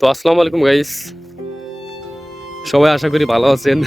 তো আসসালামু আলাইকুম গাইস সবাই আশা করি ভালো আছেন।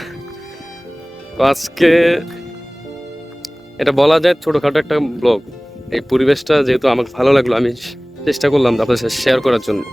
তো আজকে এটা বলা যায় ছোটোখাটো একটা ব্লগ এই পরিবেশটা যেহেতু আমাকে ভালো লাগল, আমি চেষ্টা করলাম আপনাদের সাথে শেয়ার করার জন্য।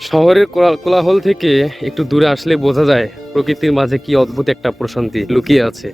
শহরের কোলা- কোলাহল থেকে একটু দূরে আসলে বোঝা যায় প্রকৃতির মাঝে কি অদ্ভুত একটা প্রশান্তি লুকিয়ে আছে।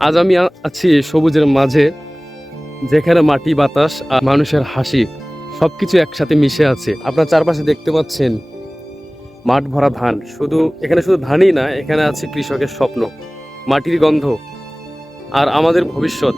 আজ আমি আছি সবুজের মাঝে, যেখানে মাটি, বাতাস আর মানুষের হাসি সবকিছু একসাথে মিশে আছে। আপনার চারপাশে দেখতে পাচ্ছেন মাঠ ভরা ধান। শুধু এখানে শুধু ধানই না, এখানে আছে কৃষকের স্বপ্ন, মাটির গন্ধ আর আমাদের ভবিষ্যৎ।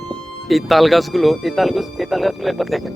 এই তাল গাছগুলো, এই তাল গাছ, এই তাল গাছগুলো একবার দেখেন।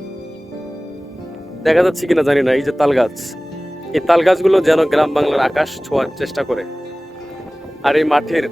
দেখা যাচ্ছে কিনা জানি না, এই যে তাল গাছ। এই তাল গাছগুলো যেন গ্রাম বাংলার আকাশ ছোঁয়ার চেষ্টা করে আর এই মাঠের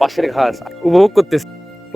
পাশের ঘাস উপভোগ করতেছে।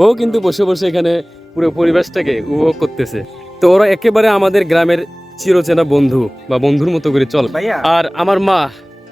ও কিন্তু বসে বসে এখানে পুরো পরিবেশটাকে উপভোগ করতেছে। তো ওরা একেবারে আমাদের গ্রামের চিরচেনা বন্ধু বা বন্ধুর মতো করে চল। আর আমার মা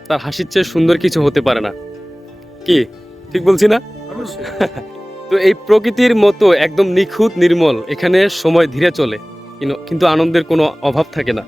তার হাসির চেয়ে সুন্দর কিছু হতে পারে না। কি? ঠিক বলছি না? তো এই প্রকৃতির মতো একদম নিখুঁত নির্মল এখানে সময় ধীরে চলে। কিন্তু আনন্দের কোনো অভাব থাকে না।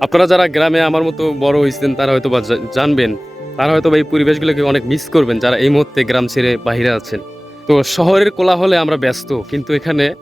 আপনারা যারা গ্রামে আমার মতো বড় হয়েছেন তারা হয়তো বা জানবেন। তারা হয়তো বা এই পরিবেশগুলোকে অনেক মিস করবেন যারা এই মুহূর্তে গ্রাম ছেড়ে বাহিরে আছেন। তো শহরের কোলাহলে আমরা ব্যস্ত কিন্তু এখানে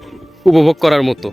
উপভোগ করার মতো।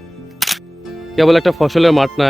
কেবল একটা ফসলের মাঠ না,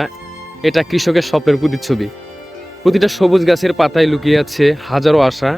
এটা কৃষকের স্বপ্নের প্রতিচ্ছবি। প্রতিটা সবুজ গাছের পাতায় লুকিয়ে আছে হাজারো আশা,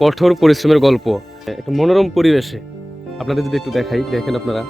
কঠোর পরিশ্রমের গল্প। একটা মনোরম পরিবেশে আপনাদের যদি একটু দেখাই, দেখেন আপনারা।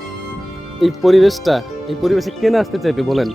এই পরিবেশটা, এই পরিবেশে কে না আসতে চাইবে বলেন?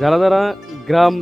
যারা যারা গ্রাম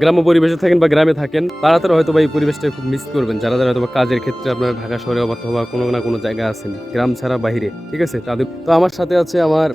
গ্রাম্য পরিবেশে থাকেন বা গ্রামে থাকেন, তারা তারা হয়তো বা এই পরিবেশটা খুব মিস করবেন। যারা যারা হয়তো কাজের ক্ষেত্রে আপনারা ঢাকা শহরে অথবা কোনো না কোনো জায়গায় আছেন, গ্রাম ছাড়া বাইরে, ঠিক আছে? তাদের, তো আমার সাথে আছে আমার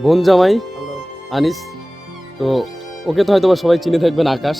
বোন জামাই, আনিস। তো ওকে তো হয়তো সবাই চিনে থাকবেন আকাশ।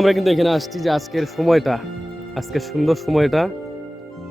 আমরা কিন্তু এখানে আসছি যে আজকের সময়টা, আজকের সুন্দর সময়টা।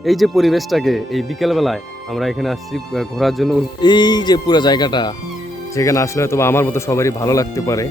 এই যে পরিবেশটাকে, এই বিকেলবেলায় আমরা এখানে আসছি ঘোরার জন্য। এই যে পুরো জায়গাটা, যেখানে আসলে হয়তো আমার মতো সবারই ভালো লাগতে পারে।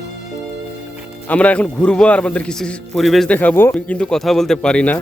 আমরা এখন ঘুরবো আর আমাদের কিছু পরিবেশ দেখাবো। কিন্তু কথা বলতে পারি না।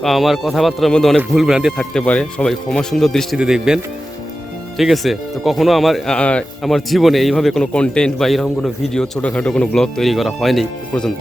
তো আমার কথাবার্তার মধ্যে অনেক ভুল ভ্রান্তি থাকতে পারে। সবাই ক্ষমা সুন্দর দৃষ্টিতে দেখবেন। ঠিক আছে? তো কখনো আমার আমার জীবনে এইভাবে কোনো কন্টেন্ট বা এরকম কোনো ভিডিও ছোটোখাটো কোনো ব্লগ তৈরি করা হয়নি পর্যন্ত।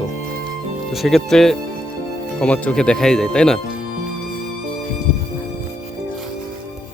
তো সেক্ষেত্রে ক্ষমার চোখে দেখাই যায়, তাই না?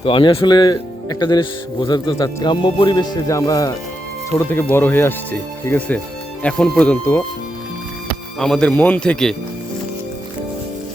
তো আমি আসলে একটা জিনিস বোঝাতে চাচ্ছি। গ্রাম্য পরিবেশে যে আমরা ছোট থেকে বড় হয়ে আসছি, ঠিক আছে? এখন পর্যন্ত আমাদের মন থেকে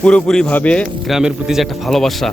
পুরোপুরিভাবে গ্রামের প্রতি যে একটা ভালোবাসা,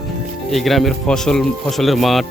এই গ্রামের ফসল, ফসলের মাঠ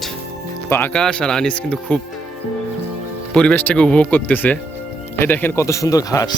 আকাশ আর আনিস কিন্তু খুব পরিবেশটাকে উপভোগ করতেছে। এই দেখেন কত সুন্দর ঘাস।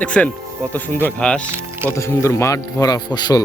দেখছেন? কত সুন্দর ঘাস, কত সুন্দর মাঠ ভরা ফসল।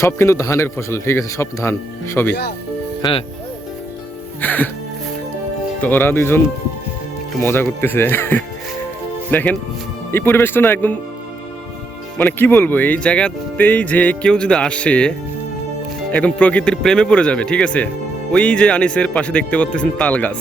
সব কিন্তু ধানের ফসল, ঠিক আছে? সব ধান, সবই। হ্যাঁ। তো ওরা দুজন একটু মজা করতেছে। দেখেন, এই পরিবেশটা না একদম মানে কি বলব, এই জায়গাতেই যে কেউ যদি আসে একদম প্রকৃতির প্রেমে পড়ে যাবে, ঠিক আছে? ওই যে আনিসের পাশে দেখতে পাচ্ছেন তাল গাছ।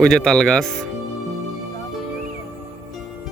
ওই যে তাল গাছ।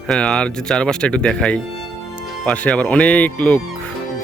হ্যাঁ আর যে চারপাশটা একটু দেখাই। পাশে আবার অনেক লোক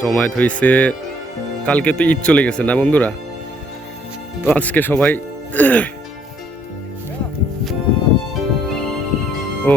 জমায়েত হয়েছে কালকে তো ঈদ চলে গেছে না বন্ধুরা? তো আজকে সবাই ও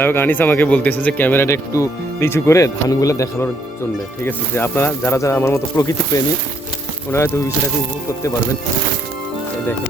যাই হোক আনিস আমাকে বলতেছে যে ক্যামেরাটা একটু নিচু করে ধানগুলো দেখানোর জন্য, ঠিক আছে? যে আপনারা, যারা যারা আমার মতো প্রকৃতি প্রেমী, ওনারা হয়তো বিষয়টাকে উপভোগ করতে পারবেন। দেখেন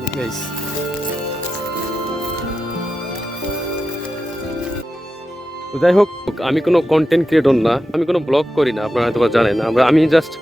তো যাই হোক, আমি কোনো কন্টেন্ট ক্রিয়েটর না, আমি কোনো ব্লগ করি না, আপনারা হয়তো জানেন। আমরা, আমি জাস্ট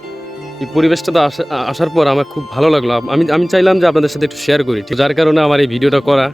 এই পরিবেশটাতে আসা, আসার পর আমার খুব ভালো লাগল। আমি আমি চাইলাম যে আপনাদের সাথে একটু শেয়ার করি যার কারণে আমার এই ভিডিওটা করা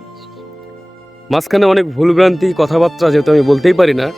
মাঝখানে অনেক ভুলভ্রান্তি কথাবার্তা যেহেতু আমি বলতেই পারি না,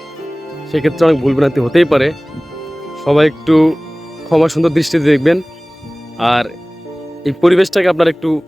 সেক্ষেত্রে অনেক ভুলভ্রান্তি হতেই পারে। সবাই একটু ক্ষমা সুন্দর দৃষ্টিতে দেখবেন। আর এই পরিবেশটাকে আপনারা একটু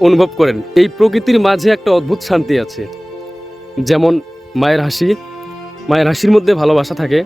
অনুভব করেন। এই প্রকৃতির মাঝে একটা অদ্ভুত শান্তি আছে। যেমন মায়ের হাসি। মায়ের হাসির মধ্যে ভালোবাসা থাকে।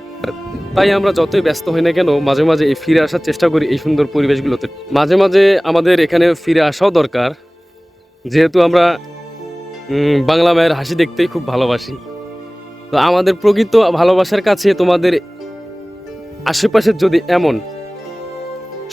তাই আমরা যতই ব্যস্ত হই না কেন, মাঝে মাঝে এই ফিরে আসার চেষ্টা করি এই সুন্দর পরিবেশগুলোতে। মাঝে মাঝে আমাদের এখানে ফিরে আসাও দরকার। যেহেতু আমরা বাংলা মায়ের হাসি দেখতেই খুব ভালোবাসি। তো আমাদের প্রকৃত ভালোবাসার কাছে তোমাদের আশেপাশে যদি এমন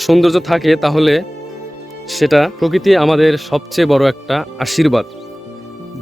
সৌন্দর্য থাকে, তাহলে সেটা প্রকৃতি আমাদের সবচেয়ে বড় একটা আশীর্বাদ,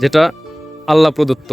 যেটা আল্লাহ প্রদত্ত।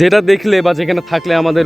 যেটা দেখলে বা যেখানে থাকলে আমাদের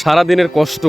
সারা দিনের কষ্ট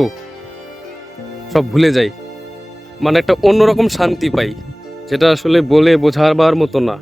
সব ভুলে যাই মানে একটা অন্যরকম শান্তি পাই, যেটা আসলে বলে বোঝাবার মতো না।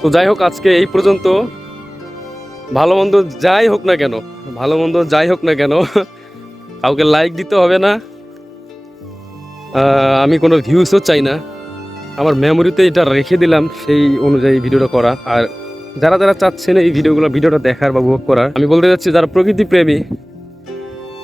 তো যাই হোক, আজকে এই পর্যন্ত। ভালো মন্দ যাই হোক না কেন, ভালো মন্দ যাই হোক না কেন, কাউকে লাইক দিতে হবে না। আমি কোনো ভিউসও চাই না। আমার মেমোরিতে এটা রেখে দিলাম, সেই অনুযায়ী ভিডিওটা করা। আর যারা যারা চাচ্ছেন এই ভিডিওগুলো, ভিডিওটা দেখার বা উপভোগ করার, আমি বলতে চাচ্ছি, যারা প্রকৃতি প্রেমী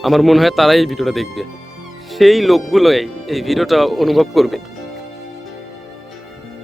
আমার মনে হয় তারাই এই ভিডিওটা দেখবে। সেই লোকগুলোই এই ভিডিওটা অনুভব করবে।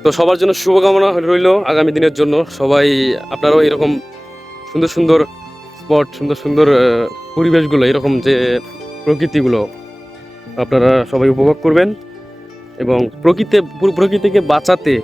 তো সবার জন্য শুভকামনা রইল আগামী দিনের জন্য। সবাই, আপনারাও এরকম সুন্দর সুন্দর স্পট সুন্দর সুন্দর পরিবেশগুলো, এরকম যে প্রকৃতিগুলো আপনারা সবাই উপভোগ করবেন এবং প্রকৃতি, পুরো প্রকৃতিকে বাঁচাতে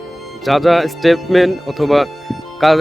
যা যা স্টেটমেন্ট অথবা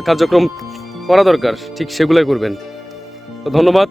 কার্যক্রম করা দরকার, ঠিক সেগুলোই করবেন। তো ধন্যবাদ,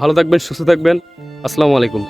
ভালো থাকবেন, সুস্থ থাকবেন। আসসালামু আলাইকুম।